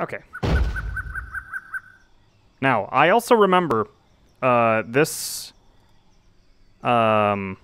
Okay. Now, I also remember uh, this um,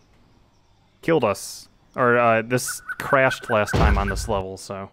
killed us, or uh, this crashed last time on this level, so.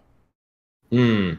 Hmm.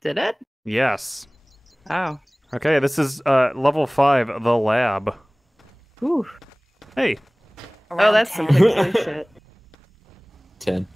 Did it? Yes. Oh. Okay, this is uh, level 5, the lab. Ooh. Hey, Oh, that's some pixely shit. Ten.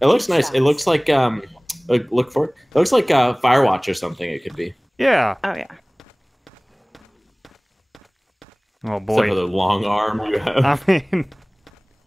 It looks nice. It looks like um. Look, look for it. It looks like uh, Firewatch or something. It could be. yeah. Oh yeah. Oh Except for boy. the long arm you have. I mean,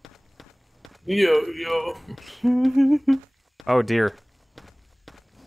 yo yo. oh dear.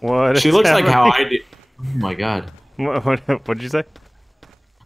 What? She is looks like how? I do. Oh my god. What, what, what'd you say?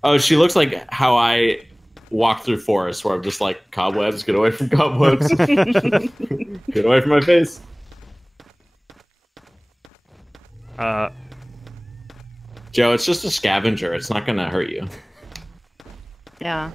Oh, she looks like how I walk through forests, where I'm just like cobwebs. Get away from cobwebs. get away from my face. Uh, Joe, it's just a scavenger. It's not gonna hurt you. Yeah.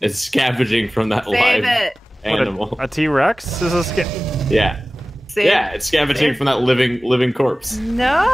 It's scavenging from that Save live it. what, animal. a, a T-Rex? Is this? Ga- yeah, Save yeah. It's scavenging Save- from that living living corpse. No.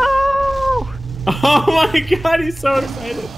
Oh my god, he's so excited.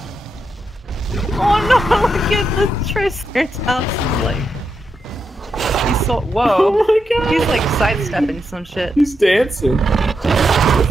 Oh no! Look at the Triceratops. He's like. He's so. whoa. Oh Whoa. my god. He's like sidestepping some shit. He's dancing.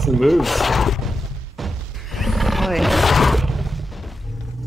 That's some moves. Boy,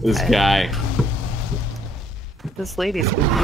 This guy. this lady's confused.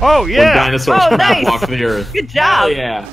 oh When yeah. dinosaurs Oh, crap nice. walk the earth. Good Hell job. yeah.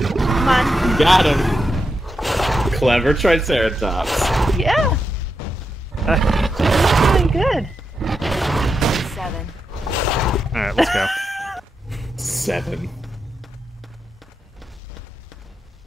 Come on. Got him. Clever Triceratops. Yeah. He's doing good. Seven. All right, let's go. Seven.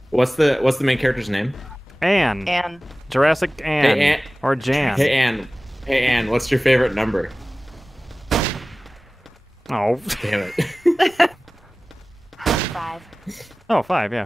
What's the what's the main character's name? Anne. And Jurassic Anne. Ann. Or Jan. Hey Anne. Hey Anne, what's your favorite number? Oh. Damn it. Five. Oh, five. Yeah.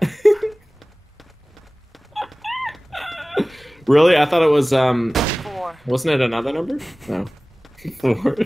really? I thought it was um Four. wasn't it another number? No. Four.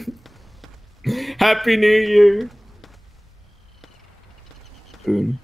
Happy New Year. Boom.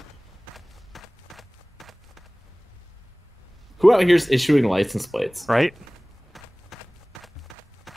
Who out here's issuing license plates? Right.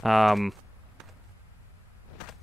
Um.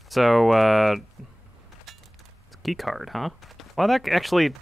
So, uh, it's key card, huh? Well, that actually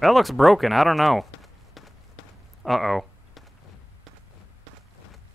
that looks broken. I don't know. Uh oh.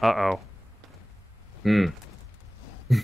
Uh oh. Hmm.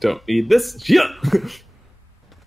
Don't need this. Yeah.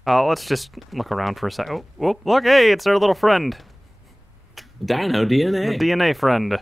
Uh, let's just look around for a sec. Oh, whoop, look! Hey, it's our little friend, Dino the DNA. DNA friend.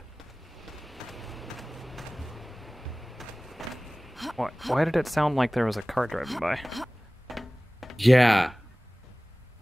Why, why did it sound like there was a car driving by? yeah.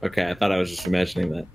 Okay, I thought I was just imagining that.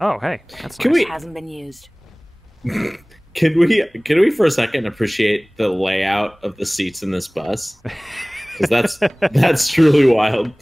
Oh, hey, that's Can nice. we- Hasn't been used. Can we can we for a second appreciate the layout of the seats in this bus? Because that's that's truly wild.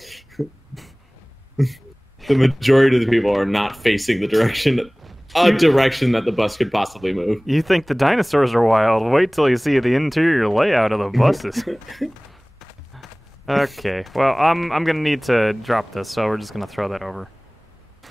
the majority of the people are not facing the direction a You- direction that the bus could possibly move. You think the dinosaurs are wild? Wait till you see the interior layout of the buses. okay, well, I'm I'm gonna need to drop this, so we're just gonna throw that over.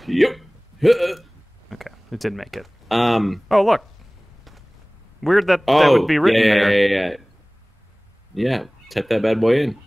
Yep. Okay, it did make it. Um. Oh, look. Weird that Oh, that would be written yeah, there. Yeah, yeah, yeah. Yeah, type that bad boy in.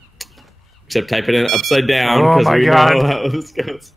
Except type it in upside down Oh because my we God. know how this goes.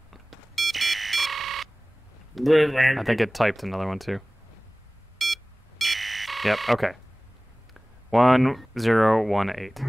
I think it typed another one too. Yep. Okay. One zero one eight.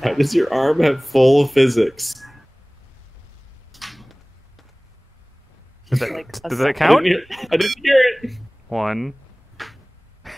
Why does your arm have full physics? Does that, Like does that second. I count? didn't hear, I didn't hear it. One.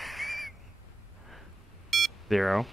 Zero.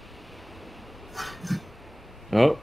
Oh.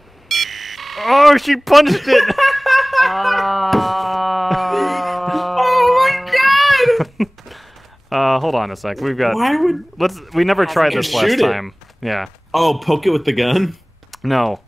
Oh, she punched it. Oh my god! uh, hold on a sec. We've got. Why would? Let's. We never tried this last it. time. Yeah. Oh, poke it with the gun. No.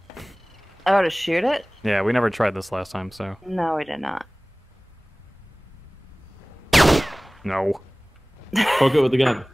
Oh, to shoot it? Yeah, we never tried this last time, so No, we did not. no. Poke it with the gun.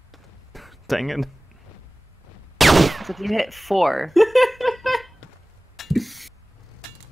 Dang it. So if you hit four,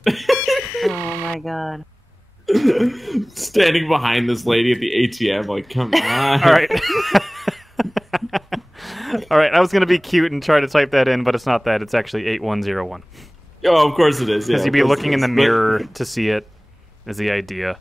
oh my god. Standing behind this lady at the ATM, like, come on. All right. All right, I was gonna be cute and try to type that in, but it's not that. It's actually eight one zero one. Oh, of course it is. Yeah, Because you'd be looking in is. the But mirror to see it. Is the idea?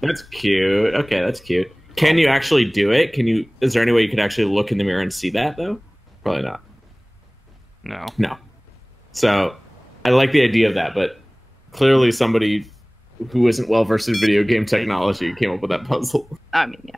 That's cute. Okay, that's cute. Can you actually do it? Can you? Is there any way you could actually look in the mirror and see that though? Probably not. No. No. So, I like the idea of that, but clearly somebody who isn't well versed in video game technology came up with that puzzle. I mean, yeah.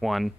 One.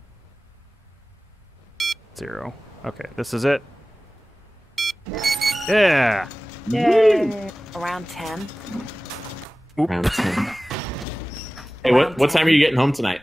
Zero. Okay, this is it. Yeah. Yay. Around 10. Round ten. Hey, what what time are you getting home tonight?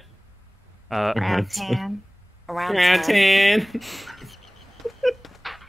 Uh, Round 10. Around Round 10.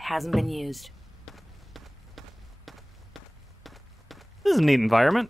ten. Hasn't been used. this is a neat environment.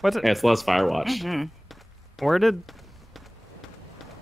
What's it? Yeah, it's less Firewatch. Mhm. Where did?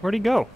Where'd he go?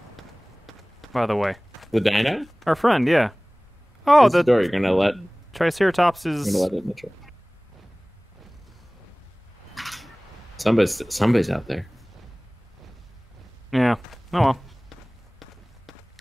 By the way, The dino? our friend, yeah. Oh, Close the the door. You're gonna let. Triceratops You're is. gonna let it in the truck. Somebody's somebody's out there. Yeah. Oh well.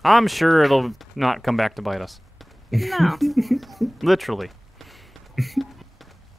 I'm sure it'll not come back to bite us. No. Literally.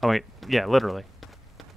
oh wait, yeah, literally.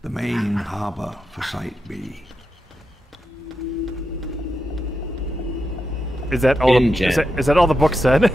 The main harbour for Site B. Is that all? The, is, that, is that all the book said?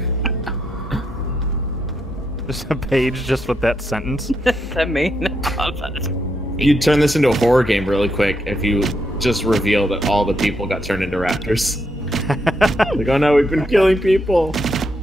Just a page just with that sentence. the main offense. You turn this into a horror game really quick if you just reveal that all the people got turned into raptors. like, oh no, we've been killing people.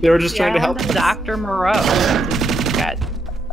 They were just trying to help. Dr. Moreau. Got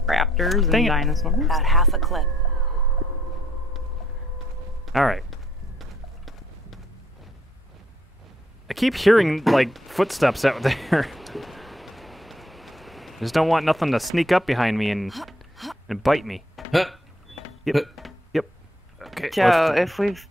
raptors and it. dinosaurs. About half a clip. All right. I keep hearing like footsteps out there. Just don't want nothing to sneak up behind me and and bite me. Yep. Yep. Okay. Joe, if we've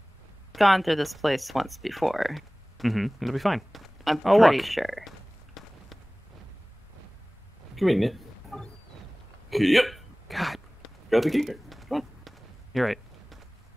gone through this place once before, mm-hmm. It'll be fine. I'm Oh, pretty look. sure. Convenient. Yep. God, Got the key. Come on. you're right.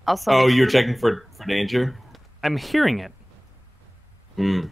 Also, Oh, you were checking for for danger. I'm hearing it. Hmm.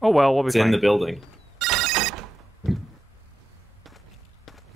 Oh well, we'll be It's fine. in the building.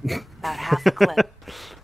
About half a clip.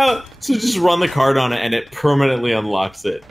Uh, so just run the card on it and it permanently unlocks it.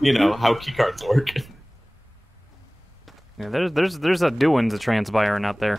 You know how key cards work. Yeah, there's there's there's a doings a transpiring out there.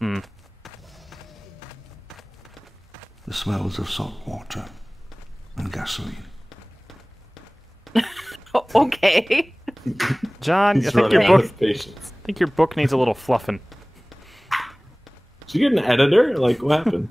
Hmm. The smells of salt water and gasoline. Okay. John, I think your book. I think your book needs a little fluffing. Did you get an editor? Like what happened?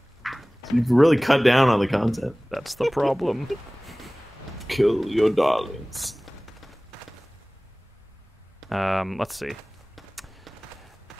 You've really cut down on the content. That's the problem. Kill your darlings. Um, let's see.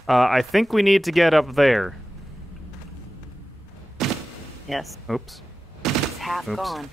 Uh, I think we need to get up there. Yes. Oops. It's half Oops. gone.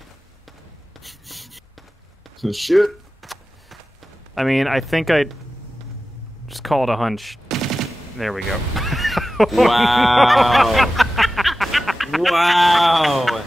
Shoot. I mean, I think I just call it a hunch. There we go. Wow. wow.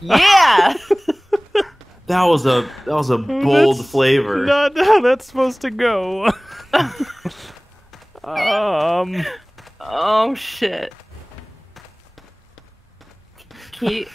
Yeah. That was a that was a bold flavor. Not how that's supposed to go. um. oh shit. Can you,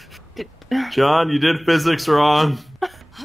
John, you did physics wrong.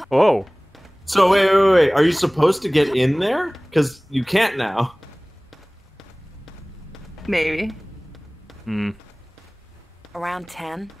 Whoa. So wait, wait, wait. Are you supposed to get in there? Because you can't now. maybe. Hmm. Around 10.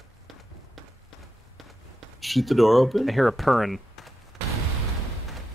Shoot the door open. I hear a purring.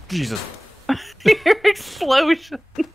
Jesus. Your explosion.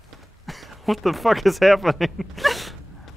What the fuck is happening?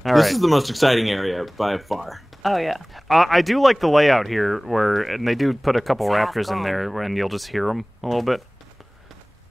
All this right. is the most exciting area by far. Oh yeah. Uh, I do like the layout here, where and they do put a couple It's raptors in there, and you'll just hear them a little bit.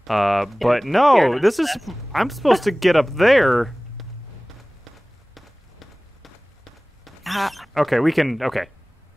Uh, but Hear no, this is I'm supposed to get up there. Ha- Okay, we can. Okay,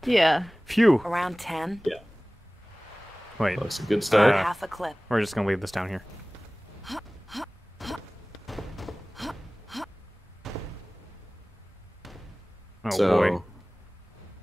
yeah. phew. Around 10. Yeah. Wait, Looks a good start. Uh, Half a clip. we're just gonna leave this down here. Oh so boy.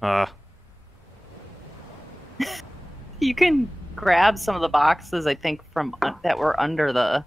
Uh, You can grab some of the boxes, I think, from un- that were under the,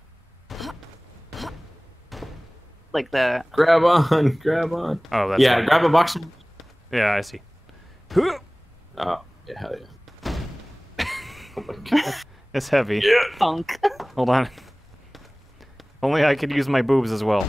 like the. grab on, grab on. oh, that's yeah, fine. grab a box. Yeah, I see. Huh! Oh, yeah, hell yeah. oh my god. It's heavy. Funk. Hold on. Only I could use my boobs as well.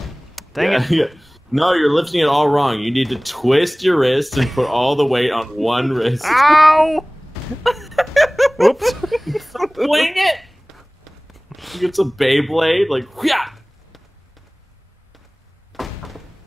Dang yeah, it. yeah. No, you're lifting it all wrong. You need to twist your wrist and put all the weight on one wrist. Ow! Whoops. Wing it! You get some Beyblade, like, yeah.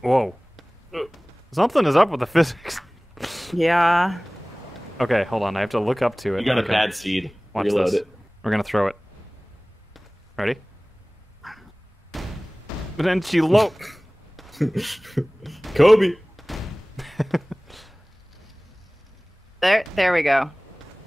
Whoa. Something is up with the physics. Yeah. Okay, hold on. I have to look up to it. You got a bad seed. Watch Reload this. it. We're gonna throw it. Ready? But then she lo- Kobe. There, there we go.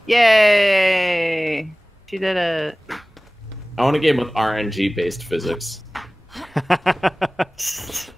Yay! She did it. I want a game with RNG based physics.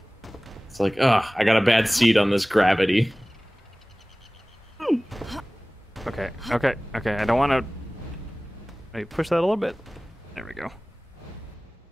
It's like, ugh, I got a bad seed on this gravity. Okay, okay, okay. I don't want to. Wait, push that a little bit. There we go.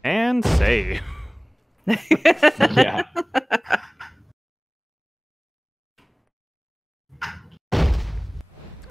And save. Yeah.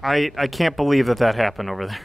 I I can't believe that that happened over there.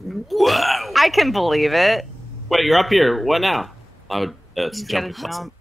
Whoa! I can believe it. Wait, you're up here. What now? Oh, that's He's gotta jumping. button. jump.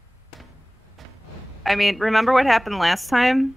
I mean, remember what happened last time?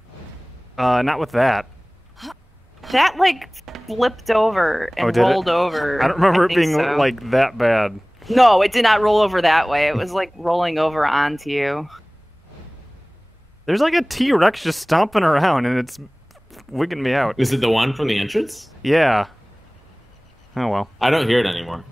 Uh, not with that. That like flipped over and Oh, did it? rolled over. I don't remember it being so. like that bad. No, it did not roll over that way. It was like rolling over onto you. There's like a T Rex just stomping around, and it's wigging me out. Is it the one from the entrance? Yeah. Oh well. I don't hear it anymore.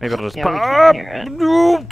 Maybe it'll just Yeah, pop. can't it. No!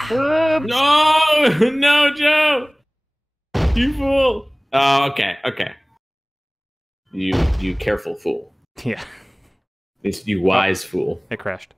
No, no, Joe. You fool. Oh, okay, okay. You, you careful fool. Yeah, This you wise fool. it crashed.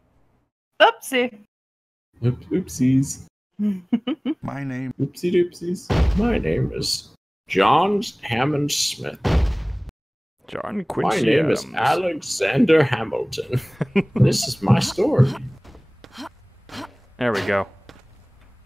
Oopsie. Oop- Oopsies. My name Oopsie doopsies. My name is John Hammond Smith. John Quincy. My Quincy name is Alexander Hamilton. this is my story. There we go.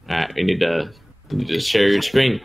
Alright, we need to you need to share your screen.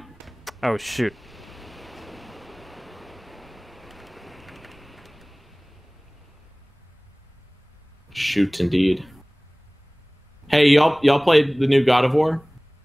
Oh shoot. Shoot indeed. Hey, y'all y'all played the new God of War?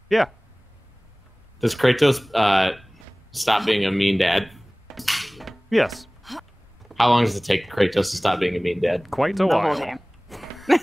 Yeah. Does Kratos uh, stop being a mean dad? Yes. How long does it take Kratos to stop being a mean dad? Quite a The whole while. game.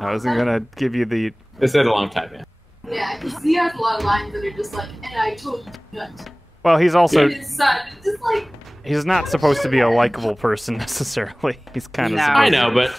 I wasn't gonna give you the. It's been a long time, man. Yeah, because he has a lot of lines that are just like, and I told you not. Well, he's also And his son, just like, he's not supposed to be a likable person necessarily. He's kind of. No. I know, but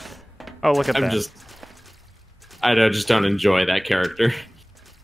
Oh, look at that. I'm just I don't, just don't enjoy that character.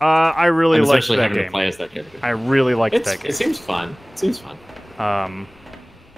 Uh, I really And like especially that having to game. play as that character. I really like that game. it seems fun. It seems fun. Um,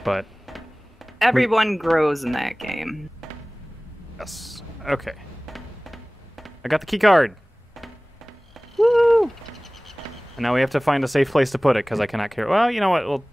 but Everyone grows in that game. yes. Okay. I got the key card. Woo! And now we have to find a safe place to put it because I cannot carry. Well, you know what? We'll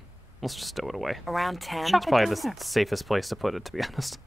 let's just stow it away. Around 10. Chuck it Probably the safest place to put it, to be honest.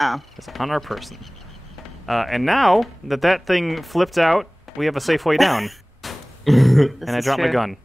Oh. It's on our person. Uh, and now that that thing flipped out, we have a safe way down. And I is dropped my gun.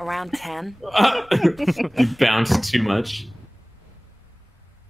Around 10. you bounced too much.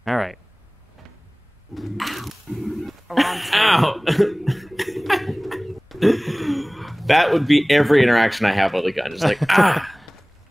All right. Around 10. Ow! that would be every interaction I have with a gun. Just like, ah!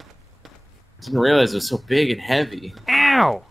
I Didn't realize it was so big and heavy. Ow!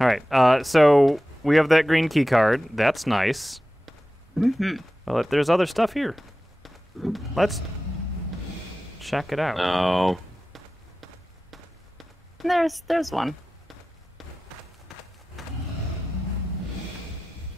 All right. Uh, so we have that green key card. That's nice. Mm-hmm. Well, there's other stuff here. Let's check it out. No. There's there's one.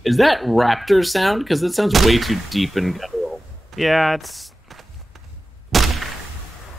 Is that raptor sound? Because that sounds way too deep and guttural. Yeah, it's.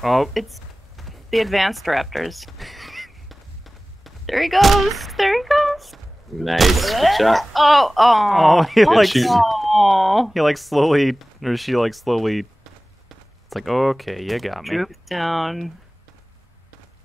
Oh, It's the advanced raptors. There he goes. There he goes. Nice. Good shot. Oh, oh. Oh, he Good like shooting. Oh. he like slowly or she like slowly. It's like okay, you got me. Droop down.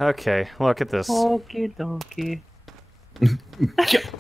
Okay, look at this. Okie dokie.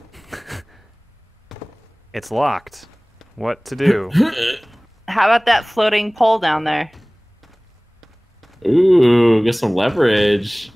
It's locked. What to do? How about that floating pole down there? Ooh, get some leverage.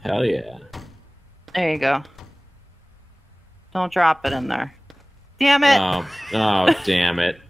Hell yeah. There you go. Don't drop it in there. Damn it! Oh, oh, damn it.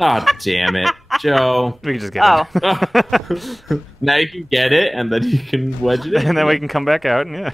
Oh, damn it. Joe. we can just get it. Oh. in. now you can get it, and then you can wedge it in. and then we can come back out and yeah.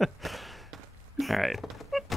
All right,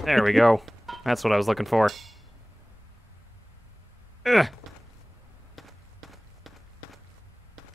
there we go. That's what I was looking for. Ugh.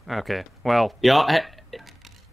Okay, well, Y'all, hey,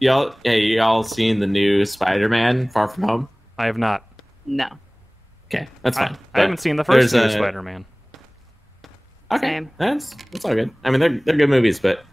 y'all, hey, y'all seen the new Spider-Man Far From Home? I have not. no. Okay, that's fine. I haven't seen the first new a- Spider-Man. Okay, Same. that's that's all good. I mean, they're they're good movies, but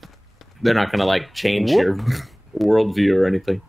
they're not gonna like change your worldview or anything.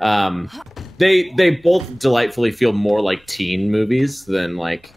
Um, they they both delightfully feel more like teen movies than like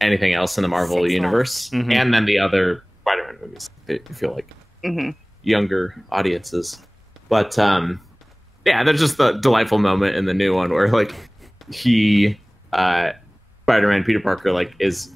anything else in the Marvel Six universe, Mhm. and then the other Spider-Man movies. They feel like hmm younger audiences. But um yeah, there's just the delightful moment in the new one where like he uh Spider-Man Peter Parker like is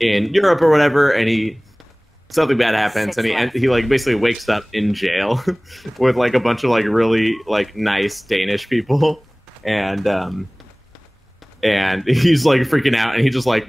in Europe or whatever and he something bad happens Six and he left. he like basically wakes up in jail with like a bunch of like really like nice Danish people. And um and he's like freaking out and he just like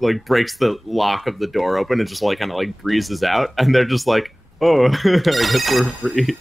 like breaks the lock of the door open and just like kind of like breezes out. And they're just like oh i guess we're free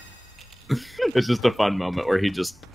it's just a fun moment where he just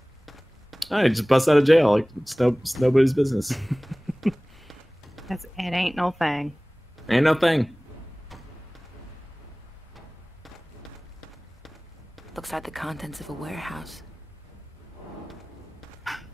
I he just busts out of jail like it's, no, it's nobody's business That's, it ain't no thing. ain't no thing Looks like the contents of a warehouse.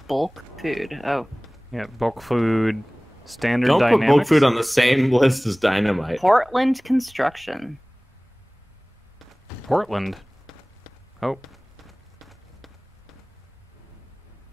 Bulk food. Oh. Yeah, bulk food, standard don't dynamics. put bulk food on the same list as dynamite Portland construction. Portland. Oh,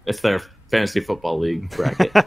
it's their fantasy football league bracket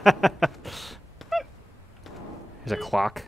there's a clock.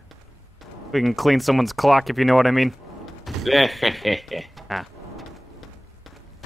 We can clean someone's clock if you know what I mean. Ah.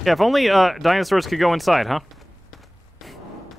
Yeah, if only uh, dinosaurs could go inside, huh?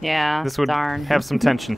Yeah. This would darn. have some tension.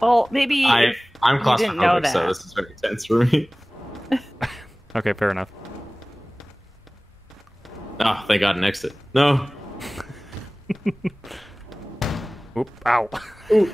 Well, maybe. I, i'm didn't know claustrophobic so that. this is very tense for me Okay, fair enough. oh thank god an exit no Oop, ow.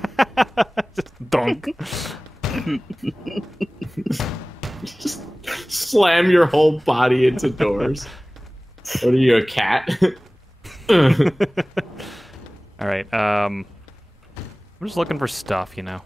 Just dunk. just slam your whole body into doors. what are you, a cat? All right. Um, I'm just looking for stuff, you know.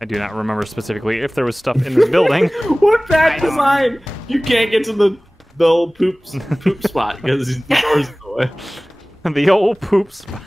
I do not remember specifically if there was stuff in the building. what bad design? You can't get to the the old poop poop spot because the door's in the way. the old poop spot.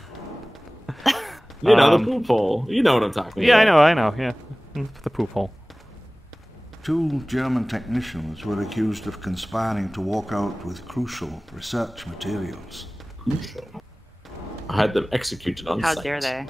You know Um, the poop hole. You know what I'm talking about. Yeah, I know, I know. Yeah, Mm, the poop hole. Two German technicians were accused of conspiring to walk out with crucial research materials. Crucial. I had them executed on site How dare they?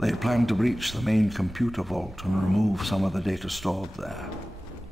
They planned to breach the main computer vault and remove some of the data stored there.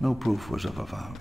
No proof was ever found.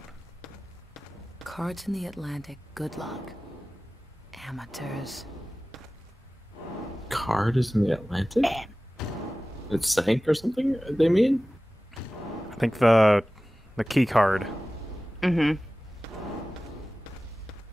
Cards in the Atlantic. Good luck. Amateurs. Card is in the Atlantic. It sank or something. They mean? I think the the key card. Mm-hmm.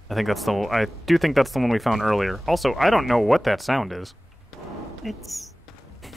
I think that's the. I do think that's the one we found earlier. Also, I don't know what that sound is. It's,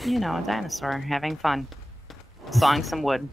you know, a dinosaur having fun. Sawing some wood.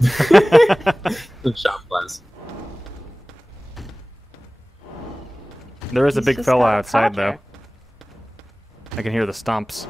The shot glass. There is a big fella outside though. I can hear the stomps.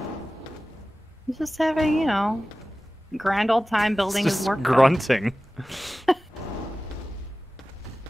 He's just having, you know, grand old time building It's his work. grunting.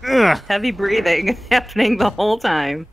Heavy breathing happening the whole time.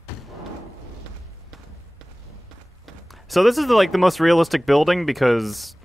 So this is the, like the most realistic building because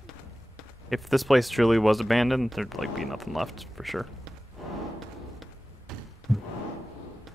If this place truly was abandoned, there'd like be nothing left for sure.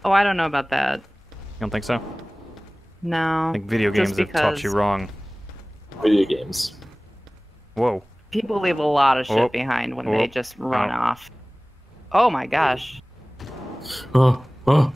Oh, I don't know about that. You don't think so? No. I think video games have taught you wrong. Video games. Whoa. People leave a lot of shit Oh. behind when Oh. they just run Oh. off. Oh my gosh. Oh, oh,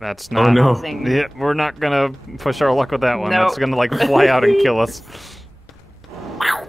That's oh no. Yeah, we're not gonna push our luck with that one. That's Nope. gonna like fly out and kill us. Alright,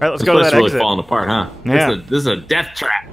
let's This go to place that is really exit. falling apart, huh? Yeah. This is, a, this is a death trap.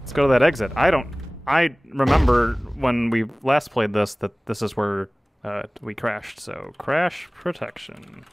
Let's go to that exit. I don't. I remember when we last played this that this is where uh, we crashed. So crash protection.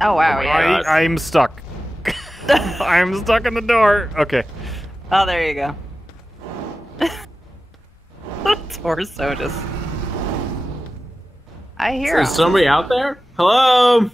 Oh wow, my yeah. I, I'm stuck. I'm stuck in the door. Okay. Oh, there you go. Torso just. I hear Is somebody out there? Hello?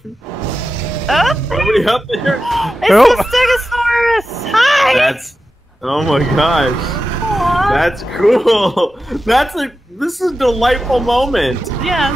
Oh, Somebody out there? it's Help. the Stegosaurus! Hi! That's. Oh my gosh. Aw. That's cool. That's a. This is a delightful moment. Yes.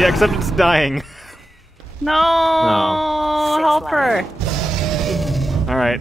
Yeah, except it's dying. No. No. Help her. All right.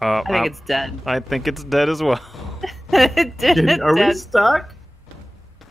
Uh, I think it's dead. I think it's dead as well. it did. Are we stuck?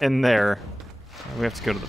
In there. We have to go to the.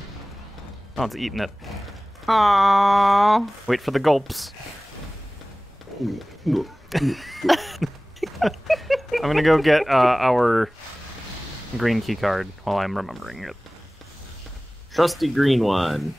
Oh, it's eating it. Aww. Wait for the gulps. I'm gonna go get uh, our green key card while I'm remembering it. Trusty green one.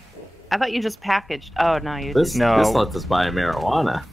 I thought you just packaged. Oh no, you This, didn't. No. this lets us buy marijuana.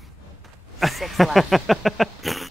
Six left.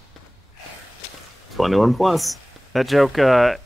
21 plus. That joke uh,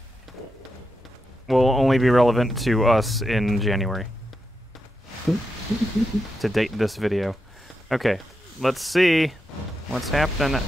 will only be relevant to us in January. to date this video. Okay, let's see what's happening.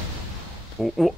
Ooh, ooh.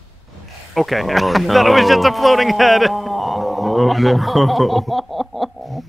Okay, Oh, I thought it was just a floating head. Oh no.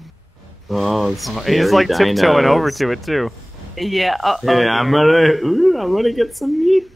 Oh, it's He's like tiptoeing over to it too. Yeah. Oh, oh, Yeah, I'm gonna. Ooh, I'm gonna get some meat.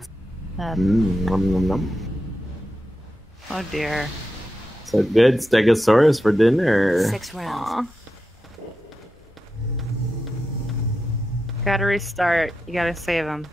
Uh, Mm, nom, nom, nom. oh dear. So good Stegosaurus for dinner. Six rounds. Aw. Gotta restart. You gotta save him.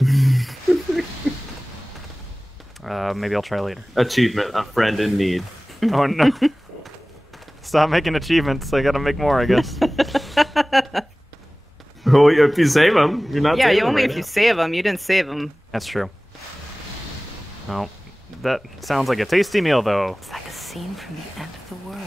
Uh, maybe I'll try later. Achievement: A friend in need. Oh no! Stop making achievements. I gotta make more, I guess. Oh, if you save him, you're not. yeah, you only him if right you save him. You didn't save him. That's true. Well, that sounds like a tasty meal, though. It's like a scene from the end of the world.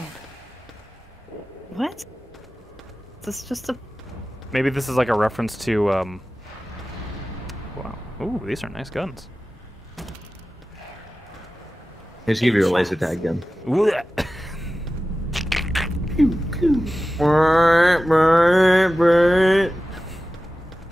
What? Is this just a? Maybe this is like a reference to, um... Wow. Ooh, these are nice guns. now. Just give you a laser tag gun. Ooh.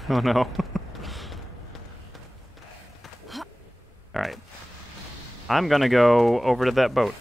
Oh no. Alright. I'm gonna go over to that boat.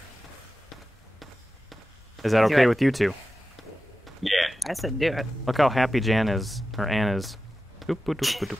Is that Do okay it. with you two? Yeah. I said do it. Look how happy Jan is, or Anne is. Oop, oop, oop, oop, oop.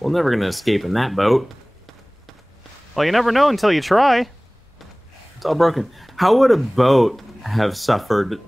We're never gonna escape in that boat. Well, you never know until you try. It's all broken. How would a boat have suffered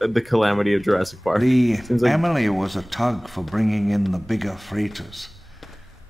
the calamity of Jurassic Park? The Seems like- Emily was a tug for bringing in the bigger freighters.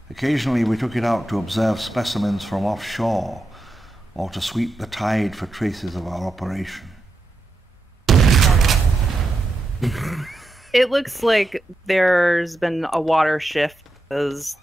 Occasionally we took it out to observe specimens from offshore or to sweep the tide for traces of our operation. It looks like there's been a water shift because,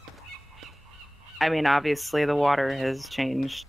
I mean, obviously the water has changed.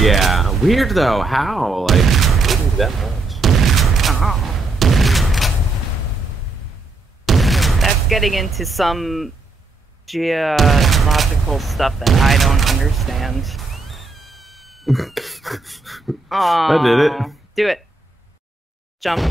Yeah. Weird though. How? Like that much. Oh. That's getting into some geological stuff that I don't understand. Oh. I did it. Do it. Jump.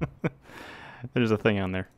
There's a thing on there.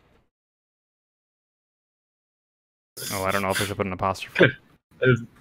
Oh, I don't know if I should put an apostrophe.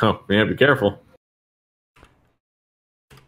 There's- Oh, we have to be careful.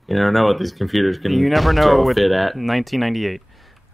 You never know what these computers can. You never know throw a with fit at. 1998.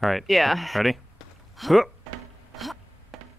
All right. Yeah. Ready? Whoop.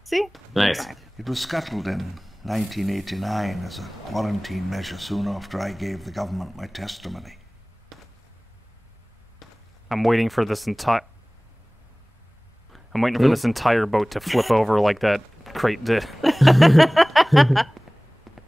See? Nice. It was scuttled in 1989 as a quarantine measure soon after I gave the government my testimony. I'm waiting for this entire. I'm waiting for Oop. this entire boat to flip over like that crate did.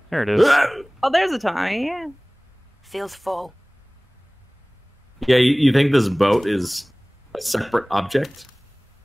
there it is. Oh, there's a Tommy. Yeah. Feels full. Yeah, you, you think this boat is a separate object?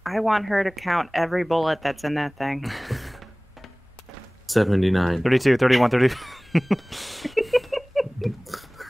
I want her to count every bullet that's in that thing. 79. 32, 31, 30.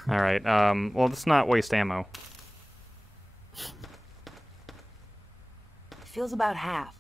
All right. Um. Well, let's not waste ammo. Feels about half.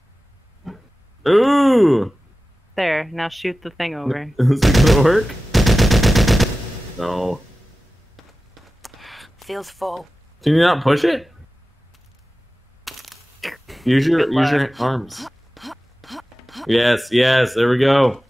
Ooh! There, now shoot the thing over. Is it gonna work? No. Feels full. Can you not push it? Use your Good use your arms. Yes, yes, there we go.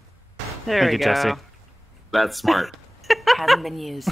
There Thank we you, go. Jesse. That's smart. Hasn't been used.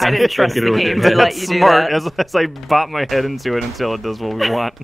I didn't trust the game to let you do smart. that. As, as I bop my head into it until it does what we want.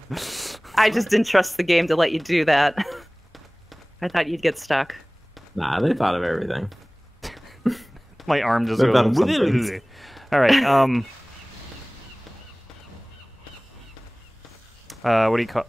I just didn't trust the game to let you do that. I thought you'd get stuck. nah, they thought of everything. my arm just They've goes. some. All right. Um. Uh, what do you call?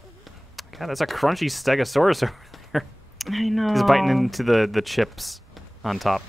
God, that's a crunchy Stegosaurus over there. I know. He's biting into the the chips on top.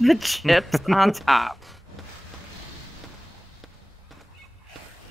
the chips on top.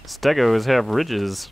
Stegos have ridges.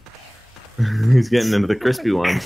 He's getting into the crispy ones.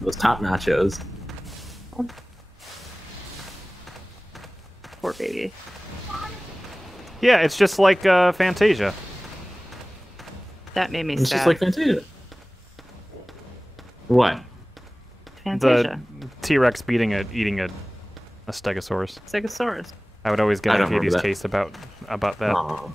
Those top nachos. Poor baby. Yeah, it's just like uh, Fantasia. That made me It's sad. just like Fantasia. What? Fantasia. The T Rex beating a eating a a Stegosaurus. Stegosaurus. I would always get I on don't Katie's case about about that. Aw.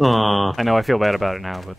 Aw. I know I feel bad about it now, but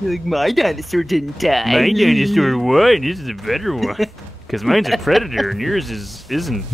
Like my dinosaur didn't die. my dinosaur won. This is a better one because mine's a predator and yours is isn't.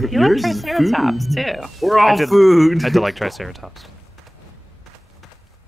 You like Yours is Triceratops too. We're all I did- food. I do like Triceratops.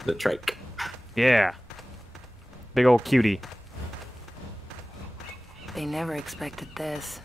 the trike. Yeah, big old cutie. They never expected this.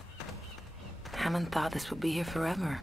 Hammond thought this would be here forever.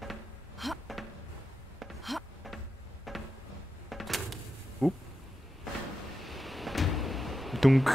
Dunk.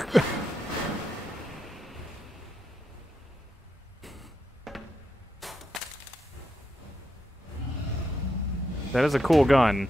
That is a cool gun.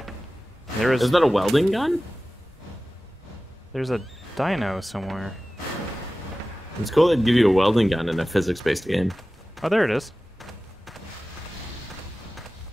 There is Is that a welding gun? there's a dino somewhere. It's cool they'd give you a welding gun in a physics-based game. Oh, there it is.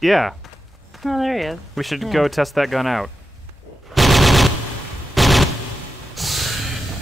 Yeah, Oh, there he is. we should go test that gun out.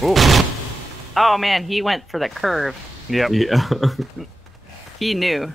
Ooh. Oh man, he went for the curve. Yep. Yeah. He knew.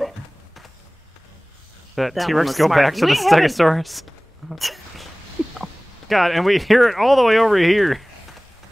That, That T Rex go smart. back to We the haven't- Stegosaurus. God, and we hear it all the way over here.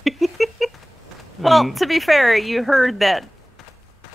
Well, Mm. to be fair, you heard that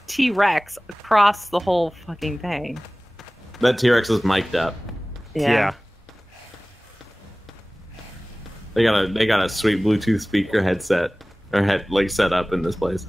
T Rex across the whole fucking thing. that T-Rex is mic'd up. yeah. They got a they got a sweet Bluetooth speaker headset or head like set up in this place.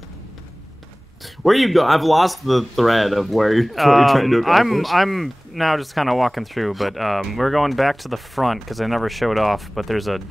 Where you go? I've lost the thread of where you're, what you're trying to Um, I'm. I'm now just kind of walking through, but um, we're going back to the front because I never showed off. But there's a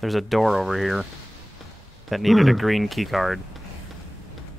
there's a door over here that needed a green key card,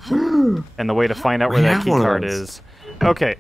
and the way to find out where We that key card is. Okay,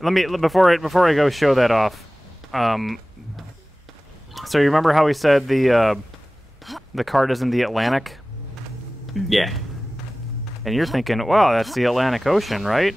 let me before I before I go show that off. Um, so you remember how we said the uh, the card is in the Atlantic, yeah. and you're thinking, wow, that's the Atlantic Ocean, right?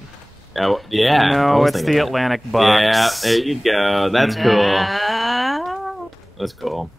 Oh, yeah. No, it's thinking the that. Atlantic Yeah, there you go. That's cool. Ah, That's cool.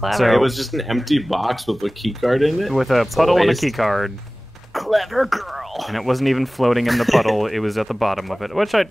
clever. So- It was just an empty box with a key card in it. with a It's a puddle and a waste. key card, clever girl. and it wasn't even floating in the puddle. it was at the bottom of it, which I,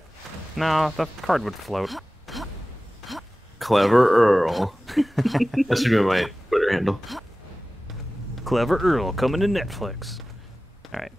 no, the card would float. Clever Earl. that should be my Twitter handle. Clever Earl coming to Netflix. All right,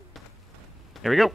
here we go.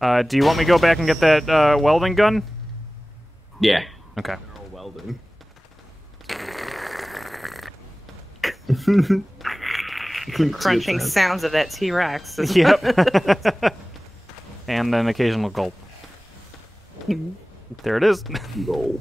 Uh, do you want me to go back and get that uh, welding gun? Yeah. Okay. Carl Weldon. Crunching sounds of that T Rex. Yep. and an occasional gulp. There it is. Goal.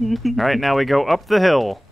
All right, now we go up the hill.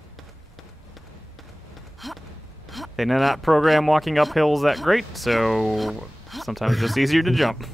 They did not program walking up hills that great, so sometimes it's just easier to jump.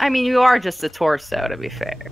I mean, you are just a torso, to be fair.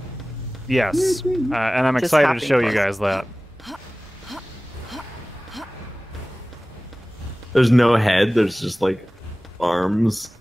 Yes, uh, and I'm Just excited to hopping show you guys that. There's no head. There's just like arms.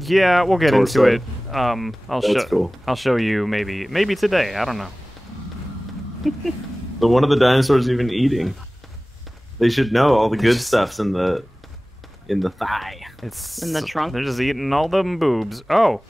Yeah, we'll get Torso. into it. Um, I'll That's show. cool. I'll show you maybe maybe today. I don't know. But one of the dinosaurs even eating. They should know all the good just- stuff's in the in the thigh. It's In the trunk? They're just eating all them boobs. Oh,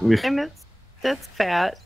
I mean, it's, that's fat.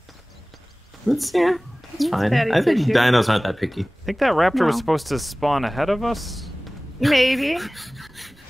That's yeah. It's fine. fatty I think tissue. dinos aren't that picky. I think that raptor was supposed to spawn ahead of us. Maybe.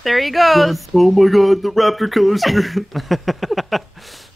there he goes. Oh my god, the raptor killer's here.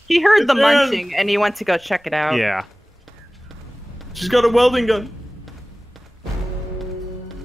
He heard the Man. munching and he went to go check it out. Yeah. She's got a welding gun.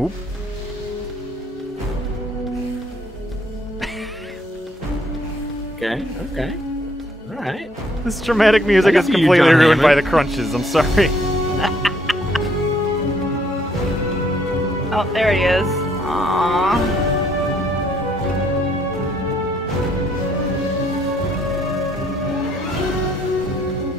Oop. Okay, okay. Alright. This dramatic music is can see you, completely John ruined by the crunches. I'm sorry. Oh, there he is. Aww.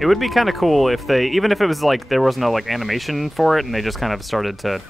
It would be kind of cool if they, even if it was like there was no like animation for it, and they just kind of started to.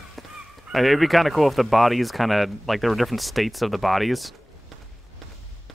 I mean, it'd be kind of cool if the bodies kind of like there were different states of the bodies.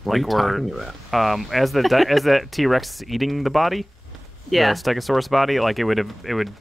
What Like are you we're- talking about? Um, as the as the T Rex is eating the body, Yeah. the Stegosaurus body, like it would have, it would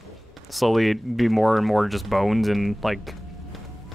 slowly be more and more just bones and like.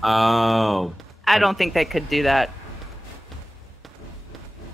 Oh. I don't think they could do that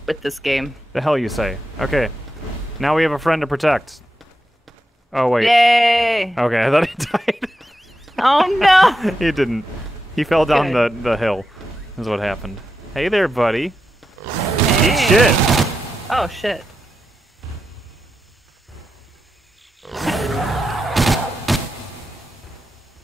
with this game. The hell you say? Okay, now we have a friend to protect. Oh wait. Yay! Okay, I thought he died. Oh no! he didn't. He fell down the, Good. the hill. Is what happened. Hey there, buddy. Eat shit. Oh shit.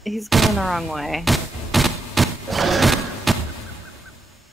He's going the wrong way.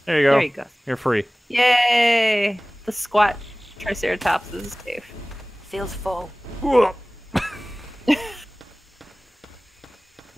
There you go. There he goes. You're free. Yay! The squat Triceratops is safe. Feels full.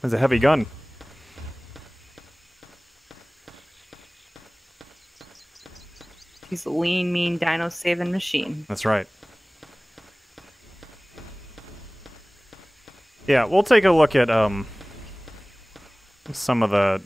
That's a heavy gun. He's a lean, mean dino saving machine. That's right. Yeah, we'll take a look at um some of the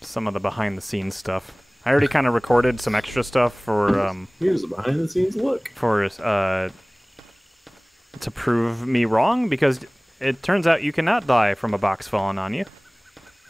some of the behind the scenes stuff. I already kind of recorded some extra stuff for um Here's a behind the scenes look. for uh to prove me wrong because it turns out you cannot die from a box falling on you.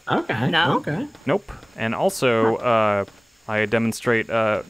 Okay. No? Okay. Nope. And also, uh, I demonstrate. Uh,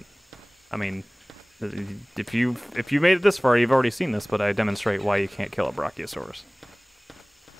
I mean, if you if you made it this far, you've already seen this, but I demonstrate why you can't kill a Brachiosaurus.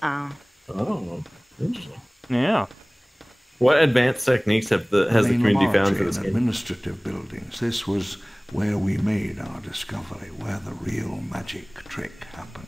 Oh. Oh. Interesting. Yeah. What advanced techniques have the has the Main community found laboratory for this and game? administrative buildings. This was where we made our discovery, where the real magic trick happened.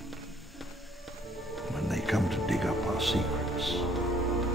When they come to dig up our secrets,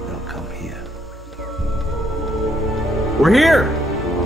they'll come here. We're here.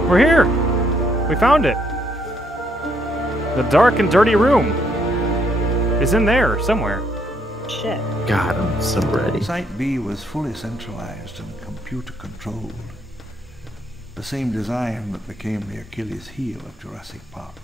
We're here. We found it. The dark and dirty room is in there somewhere. Shit. God, I'm so ready. Site B was fully centralized and computer controlled. The same design that became the Achilles heel of Jurassic Park.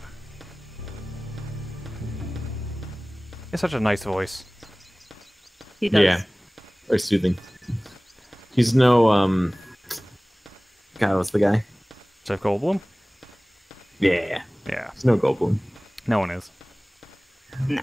It's such a nice voice. He does. Yeah. Very soothing. He's no um. God, what's the guy? Jeff Goldblum. Yeah. Yeah. He's no Goldblum. No one is. No.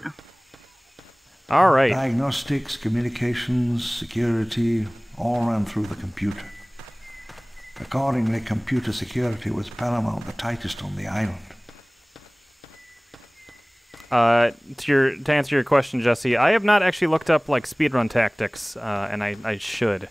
All right. Diagnostics, communications, security, all ran through the computer. Accordingly, computer security was paramount, the tightest on the island. Uh, to your to answer your question, Jesse, I have not actually looked up like speedrun tactics, uh, and I, I should,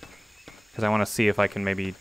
because I want to see if I can maybe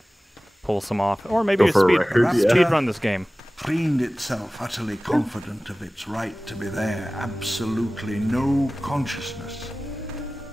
pull some off, or maybe Go a speed, record, yeah. speed run this game. Cleaned itself utterly confident of its right to be there, absolutely no consciousness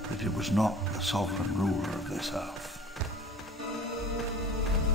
that it was not the sovereign ruler of this earth.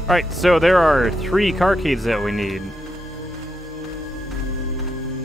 All right, so there are three car keys that we need.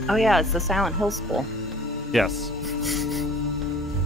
Oh yeah, it's the Silent Hill School. Yes.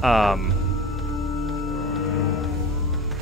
Um.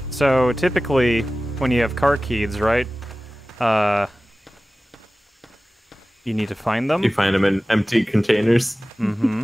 So typically, when you have car keys, right? Uh. You need to find them. You find them in empty containers. Mm-hmm.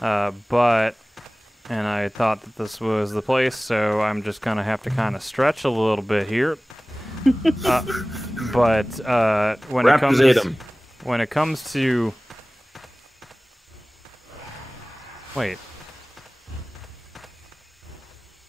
Uh, but, and I thought that this was the place, so I'm just gonna have to kind of stretch a little bit here. uh, but uh, when it comes Raptors ate 'em. when it comes to wait,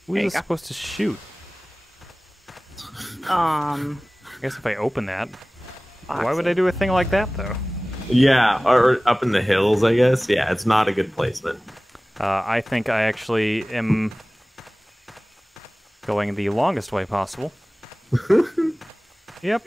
who There you is go. supposed to shoot? Um, I guess if I open that, why would. I do a thing like that though? Yeah, or up in the hills, I guess. Yeah, it's not a good placement. Uh, I think I actually am going the longest way possible. yep.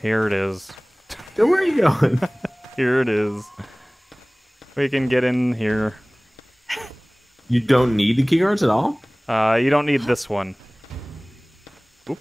Here it is. Where are you going? Here it is. We can get in here. you don't need the key cards at all? Uh, you don't need this one. Oop.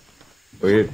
Weird.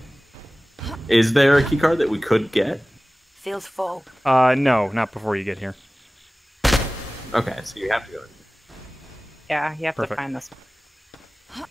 Is there a key card that we could get? Feels full. Uh, no, not before you get here. Okay, so you have to go. in. Yeah, you have Perfect. to find this. One.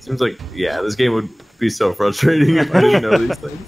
Seems like yeah, this game would be so frustrating if I didn't know these things.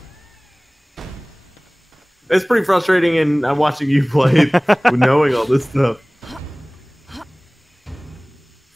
It's pretty frustrating, and I'm watching you play knowing all this stuff.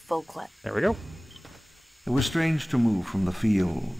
Full clip. There we go. It was strange to move from the field,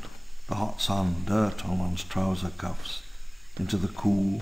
the hot sun, dirt on one's trouser cuffs, into the cool,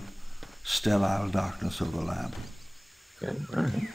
sterile darkness of the lab. Okay, alright.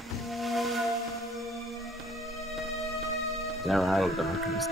Sterile darkness.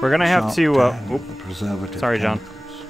We're gonna have to. Uh, oop. preservative Sorry, John. chemicals,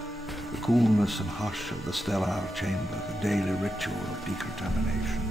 The coolness and hush of the sterile chamber, the daily ritual of decontamination.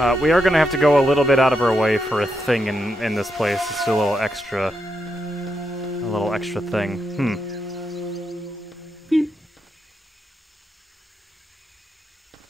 Uh, we are gonna have to go a little bit out of our way for a thing in in this place. It's a little extra. A little extra thing. Hmm.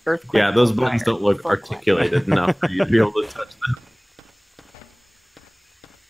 Earthquake. Yeah, those on buttons fire. don't look articulated enough for you to be able to touch them.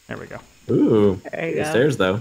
There we go. Ooh, There the go. stairs though.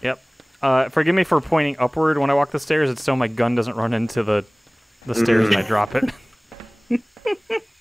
Yep. Uh, forgive me for pointing upward when I walk the stairs. It's so my gun doesn't run into the the stairs and I drop it.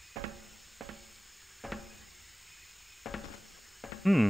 hmm.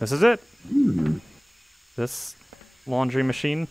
This is it. Hmm. This laundry machine.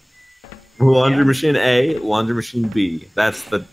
Laundry Yeah. machine A, laundry machine B. That's the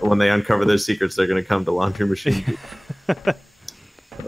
when they uncover their secrets, they're gonna come to laundry machine B.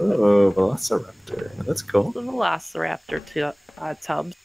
oh, Velociraptor. That's cool. The Velociraptor tu- uh, tubs.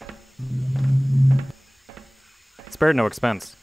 Spared no expense.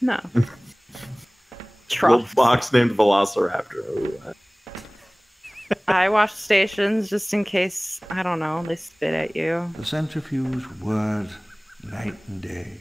No. Little Trough. box named Velociraptor. Ooh, I wash stations just in case, I don't know, they spit at you. The centrifuge whirred night and day,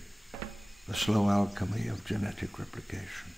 the slow alchemy of genetic replication.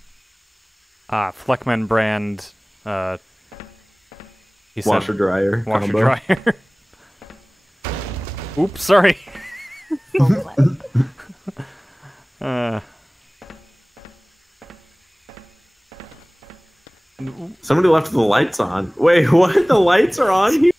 Ah, Fleckman brand. Uh, you said washer dryer. washer combo. dryer. Oops, sorry. Uh, Somebody left the lights on. Wait, what? The lights are on here?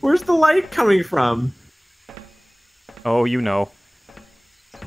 Where's the light coming from? oh, you know.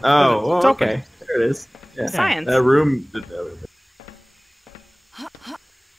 Oh, It's oh, okay. There it is. Yeah. Science. That room. This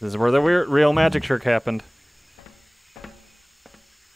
is where the weird, real magic trick happened.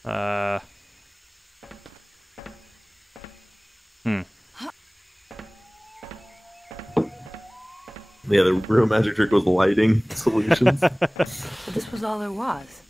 Uh. Hmm. Yeah, the real magic trick was lighting solutions. So this was all there was.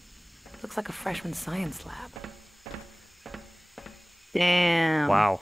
Looks like a freshman science lab. Damn. Wow.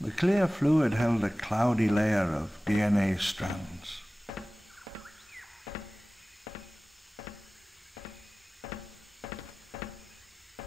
The clear fluid held a cloudy layer of DNA strands.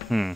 Hmm.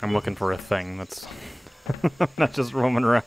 I'm looking for a thing that's not just roaming around.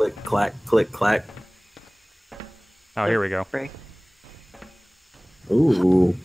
Click, clack, click, clack. Oh, here we go. Break. Ooh.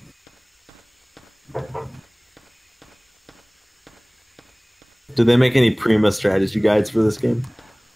Did they make any Prima strategy guides for this game?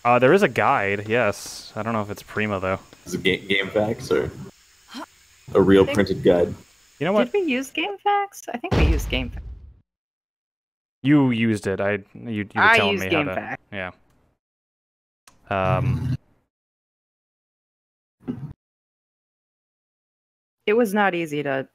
Uh, there is a guide, yes. I don't know if it's Prima, though. Is it game, GameFAQs or a real printed guide? You know what? Did we use GameFAQs? I think we used GameFAQs. You used it. I you, you were I telling used me Game how to. Facts. Yeah. Um. It was not easy to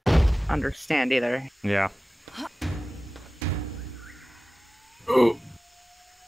understand either. Yeah. Oh.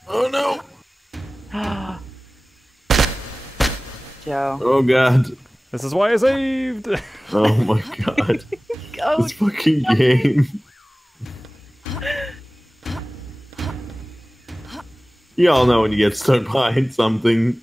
Oh no. Joe. Oh god. This is why I saved. Oh my god. Oh, this fucking game. You all know when you get stuck behind something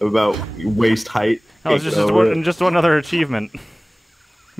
about waist height. That was just just one, just one other achievement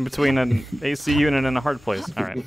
between an AC unit and a hard place. All right.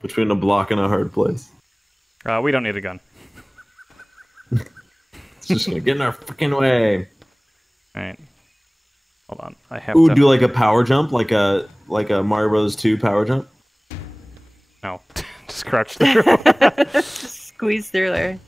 between a block and a hard place. Uh, we don't need a gun. It's just gonna get in our freaking way. All right. Hold on. I have Ooh, to. do like a power jump, like a like a Mario Bros. Two power jump. No. just crouch through. just squeeze through there.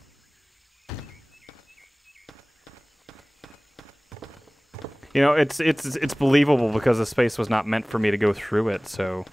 you know, it's it's it's believable because the space was not meant for me to go through it. So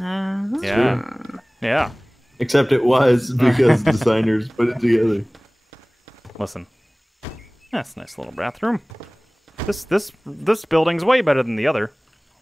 Uh, yeah, yeah. Except it was because designers put it together. Listen, that's a nice little bathroom. This this this building's way better than the other.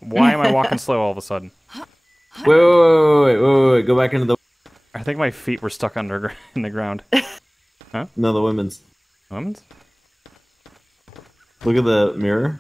Why am I walking slow all of a sudden? Wait, wait, wait, wait, wait, wait, go back into the I think my feet were stuck under in the ground. Huh? No the women's. Lemons? Look at the mirror.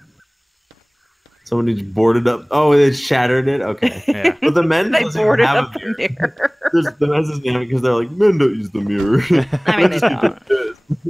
Somebody just boarded up. Oh, they shattered it. Okay, Yeah. but the men they doesn't boarded have up a the mirror. mirror. There's- the men's doesn't have it because they're like men don't use the mirror. I mean, they don't.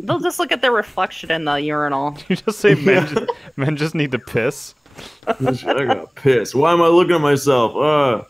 They'll just look at their reflection in the urinal. you just say men just, men just need to piss. I got pissed. Why am I looking at myself? Uh,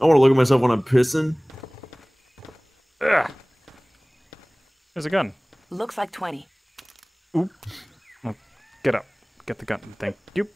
I want to look at myself when I'm pissing. Ugh. There's a gun. Looks like 20. Oop! Get up. Get the gun. Thank you.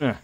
Ugh.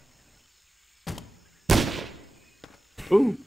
Ooh,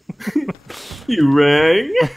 you rang.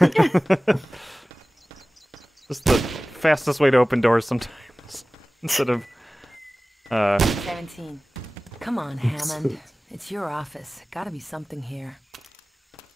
Just the fastest way to open doors sometimes. Instead of uh 17. Come on, Hammond. It's your office. Gotta be something here.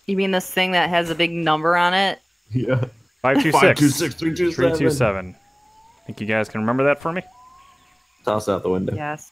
You mean this thing that has a big number on it? yeah. five two Five two six six three two three two seven. seven. Think you guys can remember that for me? Toss out the window. Yes.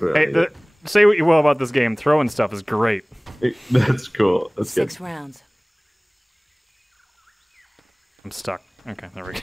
Hey, the, say what you will about this game. Throwing stuff is great. That's cool. That's Six good. rounds. I'm stuck. Okay, there we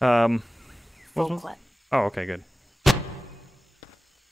go. Um. Full was- clip. Oh, okay, good.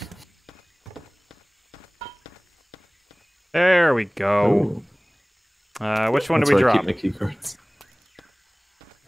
There we go. Oh, Uh, which one that's do we where I drop? keep my key cards.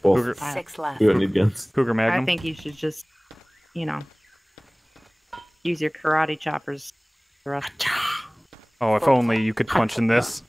Both. Cougar, Six left. We don't need guns. Cougar Magnum. I think you should just, you know, use your karate choppers. the oh, if only you could punch in this.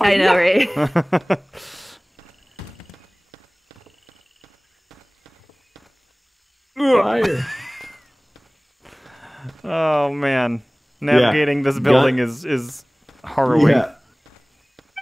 I know, right? Fire. oh man, navigating this Gun- building is is harrowing. Yeah.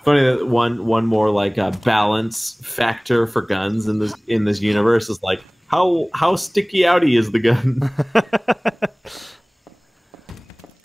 Funny that one one more like uh, balance factor for guns in this in this universe is like how how sticky outy is the gun?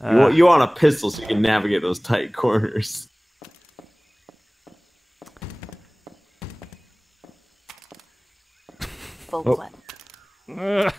you, Uh, want, you want a pistol so you can navigate those tight corners. Full Oh. Clip. uh,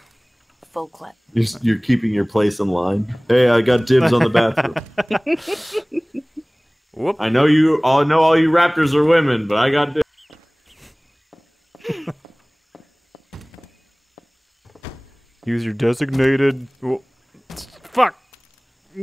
Full clip. You're, you're keeping your place in line. Hey, I got dibs on the bathroom. whoop. I know you all know all you raptors are women, but I got dibs. Use your designated. whoa, Fuck.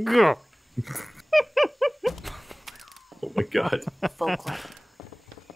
Gah. Oh my god! Full clip.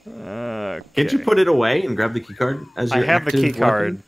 Okay. Can't you put it away and grab the key card as I have the active key card, weapon?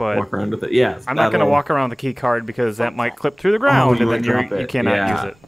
But Walk around with it. Yeah, I'm not going to walk around with the key card because that might clip through the ground you and then you're, you cannot Yeah. use it.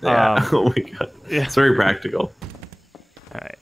Yeah. Um, oh my god. yeah. It's very practical. All right.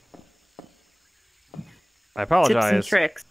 I apologize. Tips and apologize. tricks.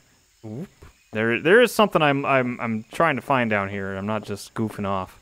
There, there is something I'm, I'm, I'm trying to find down here. I'm not just goofing off.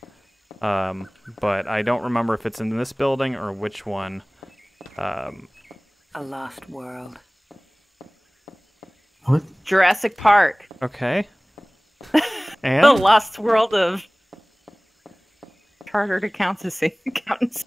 Um, but I don't remember if it's in this building or which one. Um, A lost world. What? Jurassic Park. okay. The And lost world of chartered accountancy. accountants.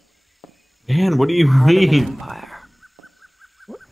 Man, what do you Heart mean? empire.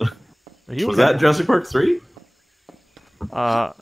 Are you Was okay? that Jurassic Park 3? Uh,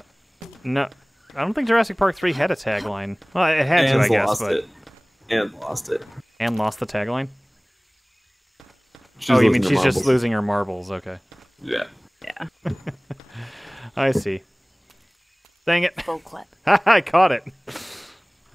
no. I don't think Jurassic Park 3 had a tagline. Well, it had to, I guess, lost but it. And lost it. and lost the tagline. She's oh, you mean her she's just losing her marbles? Okay, Yeah. Yeah. I see. Dang it! Full clip. I caught it.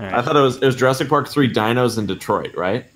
All I thought it was it was Jurassic Park 3 Dinos in Detroit, right?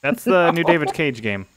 that's the new David Cage game.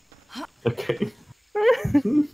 Okay.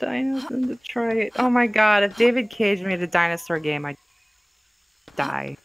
Dinos in Detroit. Oh my god, if David Cage made a dinosaur game, I'd die.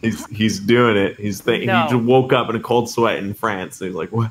He's he's doing it. He's th- No. he just woke up in a cold sweat in France. And he's like, "What?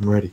I'm ready.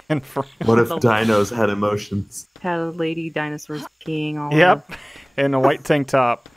And for, What if dinos had emotions?" Had a lady dinosaurs peeing all yep, in a white tank top.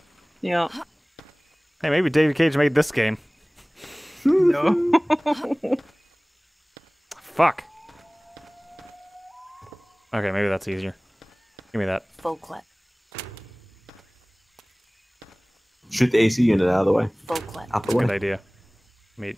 Yep. Hey, maybe David Cage made this game. No. Fuck. Okay, maybe that's easier. Give me that. Full clip. Shoot the AC unit out of the way. Full clip. Out the Good way. idea. Meet.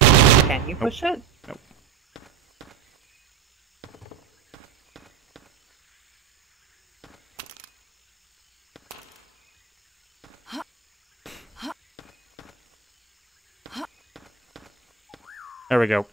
Can you push it? There we go.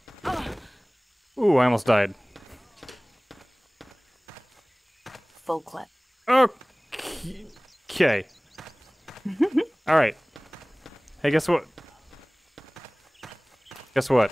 Ooh, I almost died. Full clip. Okay. All right. Hey, guess what? Guess what?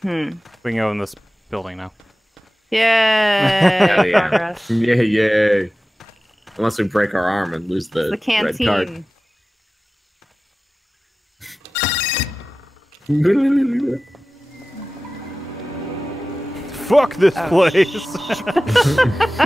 Hmm. We can go in this building now. Yay! yeah. Progress. Yeah, yay. Unless we break our arm and lose the, The red canteen. card. Fuck this place.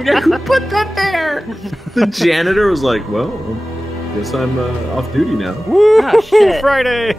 yeah, who put that there? The janitor was like, "Well, guess I'm uh, off duty now." Woo! Oh. Friday.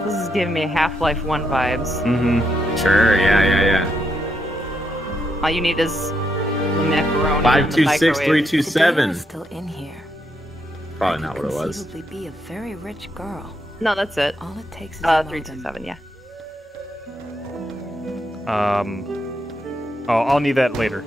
This is giving me Half Life 1 vibes. Mm-hmm. Sure. Yeah, yeah, yeah. All you need is the macaroni. Five and the two six three microwave. two The seven. Still in here. Probably not what it was. Conceivably be a very rich girl. No, that's it. All it takes is Uh, a modem. 327, yeah. Um. Oh, I'll need that later.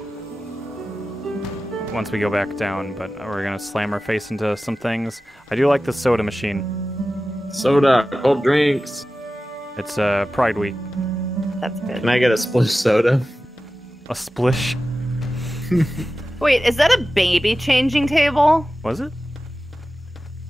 Once we go back down, but we're gonna slam our face into some things. I do like the soda machine. Soda, cold drinks. It's uh, Pride Week. That's good. Can I get a splish soda? A splish. Wait, is that a baby changing table? Was it?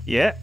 Yeah.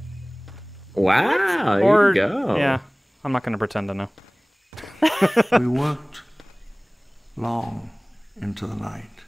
Wow, there or you go. yeah. I'm not gonna pretend to know. we worked long into the night,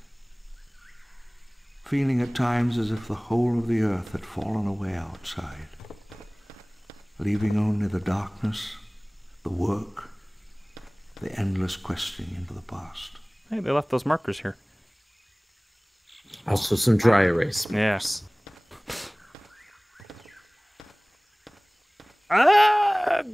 feeling at times as if the whole of the earth had fallen away outside, leaving only the darkness, the work, the endless questing into the past. Hey, they left those markers here. Also, some dry erase. Yeah.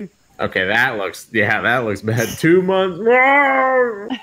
Ugh! Okay, that looks yeah, that looks bad. Two months. more.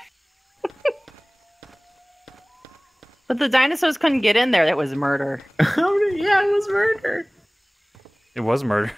But the dinosaurs couldn't get in there. That was murder. How yeah, it was murder. It was murder.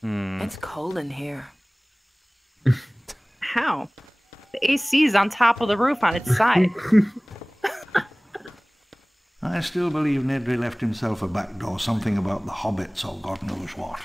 hmm. It's cold in here. How? The AC is on top of the roof on its side. I still believe Nedry left himself a back door, something about the hobbits or God knows what.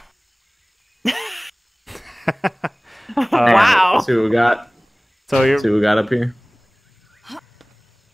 wow. Let's see what we got. So you're See what we got up here.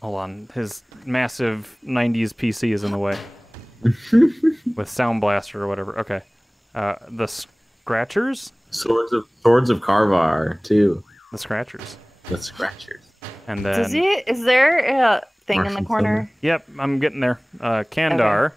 Hold on. His massive 90s PC is in the way. With Sound Blaster or whatever. Okay. Uh, the Scratchers? Swords of Swords of Carvar too. The Scratchers. The Scratchers. And then. Does he? Is there a thing in the corner? Yep, I'm getting there. Uh, Kandar.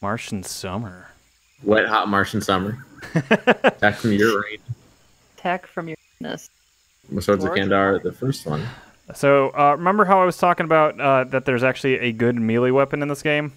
Martian Summer. Wet hot Martian summer. Back from your range. Tech from your goodness. Swords of Swords of Kandar, the first one. So, uh, remember how I was talking about uh, that there's actually a good melee weapon in this game?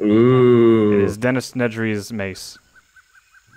Ooh. It is Dennis Nedry's mace.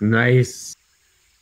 Nice.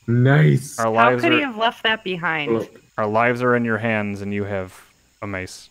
Nice. Our How lives could are he have left that behind? Look. our lives are in your hands, and you have a mace.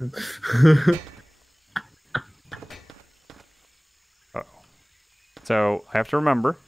Uh-oh. So I have to remember.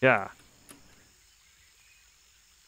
Yeah.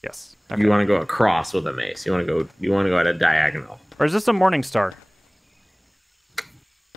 Yes. Okay. You want to go across with a mace. You want to go. You want to go at a diagonal. or is this a Morning Star?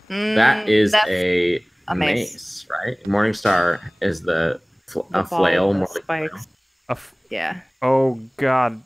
Mm, that's a, a mace. mace. right? Morningstar is the, fl- the a flail. More the like flail. spikes. A f- Yeah. oh God.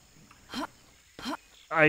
I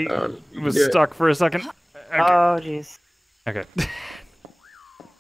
you was do it. stuck for a second. Uh-huh. Okay. Oh jeez. okay.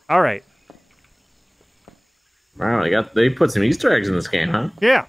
All right. Wow, they got they put some Easter eggs in this game, huh? Yeah.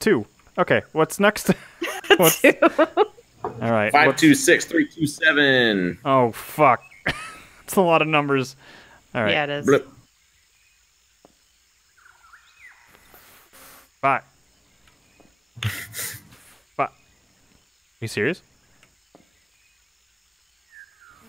Two. Okay. What's next? What's, all right. Five what's- two six three two seven. Oh fuck. It's a lot of numbers. All right. Yeah, it is. Blip. Five. Five. You serious?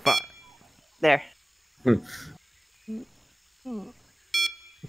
Five. There.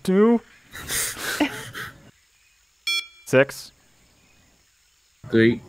Two. Six. Three.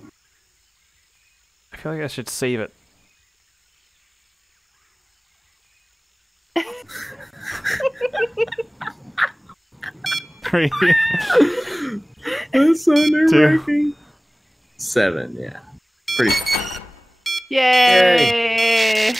I feel like I should save it. Three. That's so nerve-wracking. Seven, yeah. Pretty. Yay!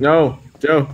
No, Joe.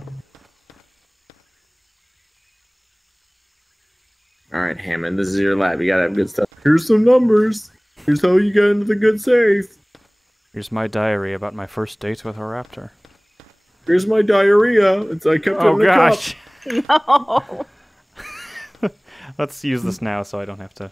All right, Hammond, this is your lab. You gotta have good stuff. Here's some numbers. Here's how you get into the good safe. Here's my diary about my first date with a raptor. Here's my diarrhea. It's I kept it Oh in a cup. gosh. No. Let's use this now so I don't have to.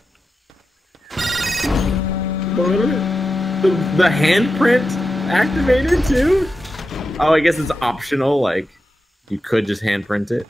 The, the handprint activated too? Oh, I guess it's optional. Like, you could just handprint it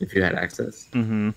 if you had access. Mm-hmm.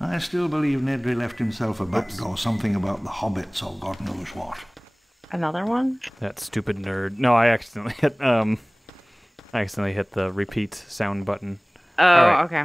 I still believe Nedry left himself a backdoor, something about the hobbits or God knows what. Another one? That stupid nerd. No, I accidentally hit um I accidentally hit the repeat sound button. Oh, right. okay.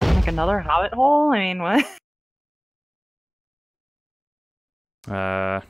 Like another hobbit hole? I mean, what? Uh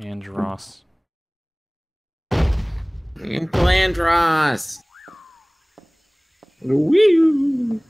Andros. Glandros. Woo.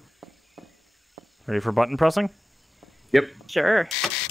Ready for button pressing? Yep. Sure.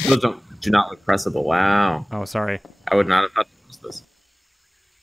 Those don't do not look pressable. Wow. Oh sorry. I would not have thought to press this.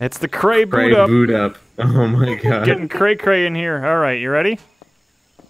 It's the cray boot Pray up. boot up. Oh my god. Getting cray cray in here. Alright, you ready?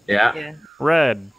yeah. Yeah. Red.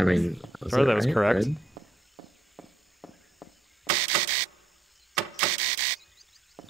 I mean, Sure, that was right? correct. Red?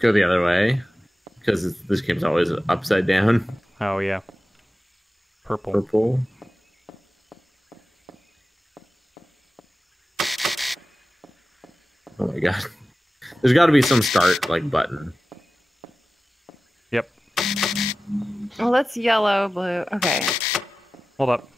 Go the other way, because this game's always upside down. Oh yeah. Purple. Purple. Oh my god. There's got to be some start like button. Yep. Well, that's yellow, blue. Okay. Hold up.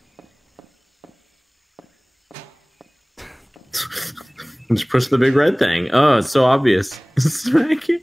Just push the big red thing. Oh, it's so obvious. Smack it.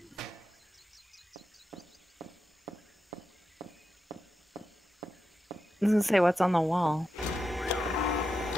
Doesn't say what's on the wall.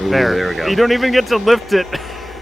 Ooh, There. there we go. You don't even get to lift it.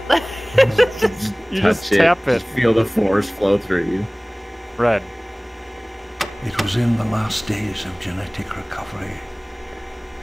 you just Touch tap it. Just feel the force flow through you. Red. It was in the last days of genetic recovery,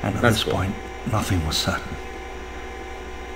and at That's this cool. point, nothing was certain.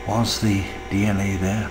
Was the DNA there?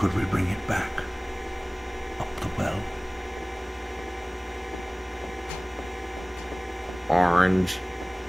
Could we bring it back? Up the well? Orange.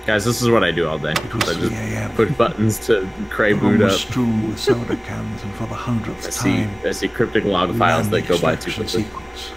Guys, this is what I do all day. It was I just a.m. push buttons to cray boot up. strewn with soda cans, and for the hundredth I see, time, I see cryptic log we files that go by too quickly. sequence.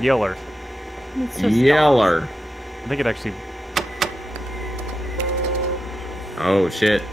Yeller. It's just Yeller. I think it actually. Oh shit.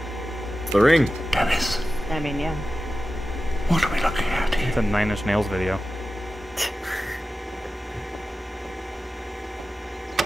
The ring. Dennis, I mean, yeah. what are we looking at here? It's a Nine Inch Nails video.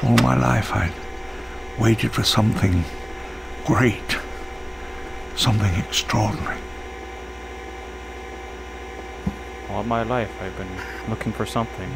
All my life I'd waited for something great, something extraordinary. All my life, I've been looking for something.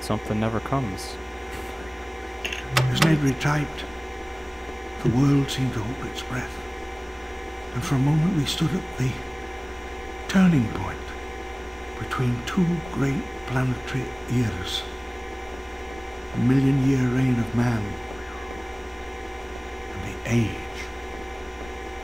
Something never comes. As Nedry typed, the world seemed to hold its breath. And for a moment we stood at the turning point between two great planetary eras. A million year reign of man and the age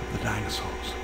of the dinosaurs.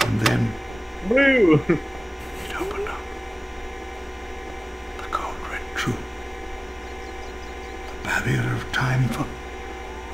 And then Woo! it opened up. The code read true. The barrier of time for,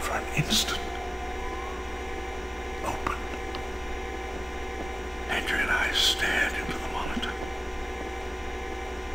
for an instant opened. Andrew and I stared into the monitor.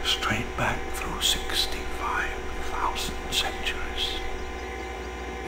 Straight back through 65,000 centuries.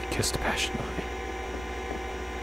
We kissed passionately.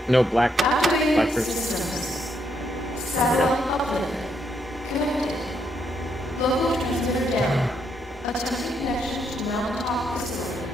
No black. Activating Blackbird. systems. Satellite uplink. Connected. Local transmitter down. Attempting connection to mountaintop facility.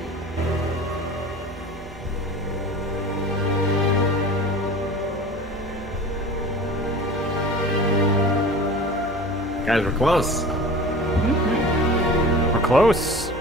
Guys, we're close. Mm-hmm. We're close.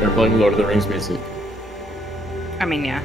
They're playing Lord of the Rings music. I mean, yeah.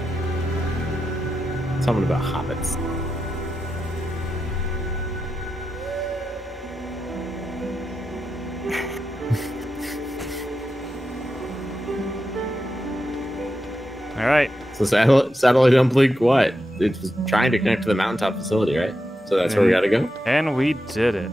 Something about hobbits. All right. So satellite, satellite uplink, what? It's just trying to connect to the mountaintop facility, right? So that's where we gotta go. And we did it.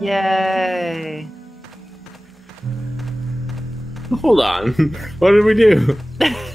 Yay. Hold on. what did we do?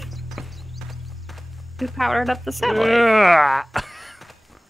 We powered up the satellite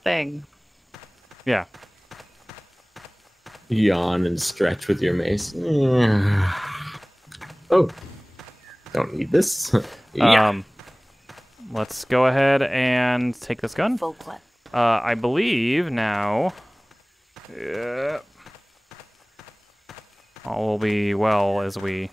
thing. Yeah. Yawn and stretch with your mace. oh. Don't need this. yeah. Um, let's go ahead and take this gun. Full clip. Uh, I believe now. Yeah. All will be well as we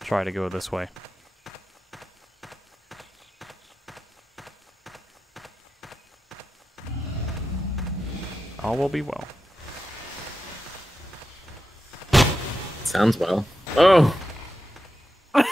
try to go this way. All will be well. Sounds well. Oh.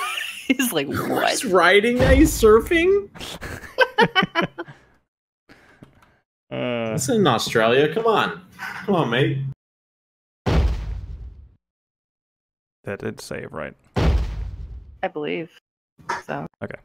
He's like, what? Ice riding, ice surfing? Uh, It's in Australia. Come on. Come on, mate. that did save, right? I believe. So. Okay.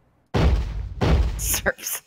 Surfs.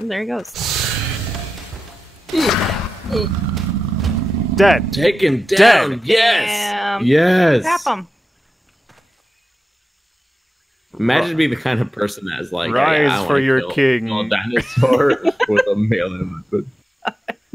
And there he goes. Dead. Take him down. Dead. Yes. Damn. Yes. Tap him. Imagine being the kind of person that is like, Rise "Hey, I for your kill king." A dinosaur with a melee weapon.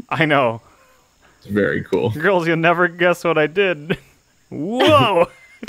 I know. It's very cool. Girls, you'll never guess what I did. Whoa!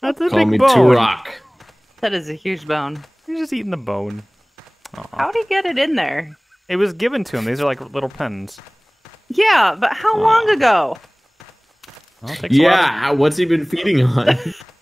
That's a Call big me bone. Turok. That is a huge bone. You're just eating the bone. Aw. How'd he get it in there? It was given to him. These are like little pens. Yeah, but how long ago? Well, it takes a lot Yeah. how- What's he been feeding on?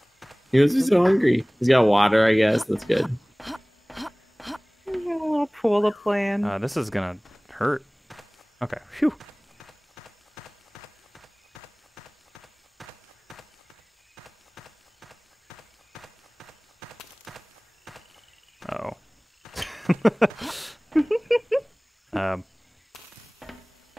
he was just so hungry. He's got water, I guess. That's good. A little pool of plan. of- Uh, this is gonna hurt. Okay. Phew. Oh. um.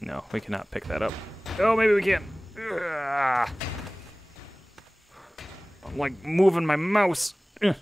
No, we cannot pick that up. Oh, maybe we can. Ugh. I'm like moving my mouse. Ugh.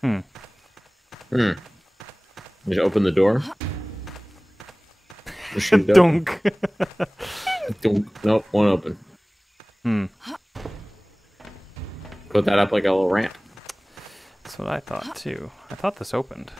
Hmm. Hmm. Just open the door. Just shoot it Dunk. open. Dunk. Nope, won't open. hmm. Put that up like a little ramp. That's what I thought too. I thought this opened.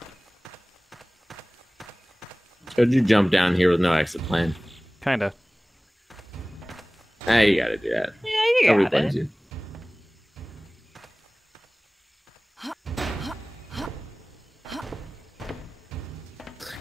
How'd you jump down here with no exit plan? Kinda. Ah, you gotta do that. Yeah, you Nobody got blames it. you.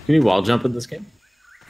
Can you wall jump in this game?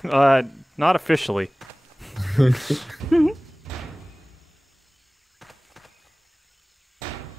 Uh, not officially.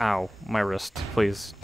Ow, my wrist, please.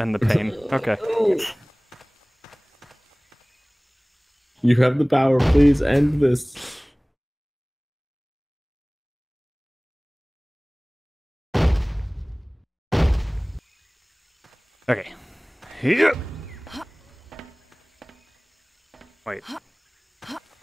And the pain. Okay. You have the power. Please end this. Okay. Here. Wait.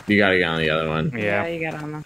You gotta get on the other one. Yeah. yeah you got on the.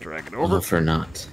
Drag it All over. for naught.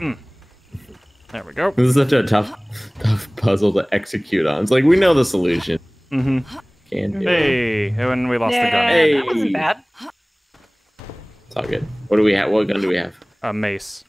Hmm. There we go. This is such a tough, tough puzzle to execute on. It's like we know the solution. Mm-hmm. Can't do it. Hey, and we lost the gun. Hey. that wasn't bad. It's all good. What do we have? What gun do we have? A mace.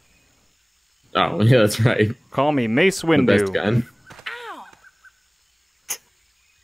Oh, yeah, that's right. Call me Mace The best gun. Ow.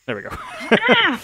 There we go.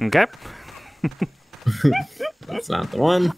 okay. That's not the one.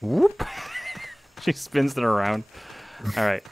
Whoop. she spins it around. All right.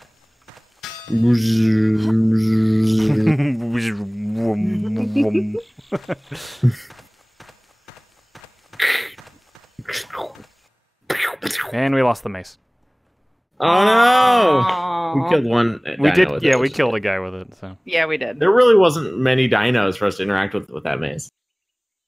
and we lost the mace. Oh no! Aw. We killed one. We did. with Yeah, it, we which is killed a guy with it. So Yeah, we did. There really wasn't many dinos for us to interact with with that maze.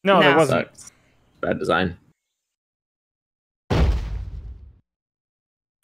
no, there wasn't. Sucks. Bad design.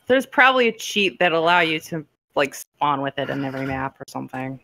There's probably a cheat that allow you to like spawn with it in every map or something.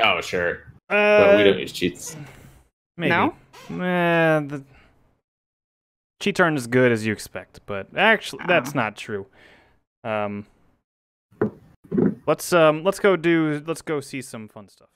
Oh sure, Uh, but we don't use cheats. maybe. No? Eh, the cheats aren't as good as you expect, but actually, that's Oh. not true. Um, let's um, let's go do. Let's go see some fun stuff.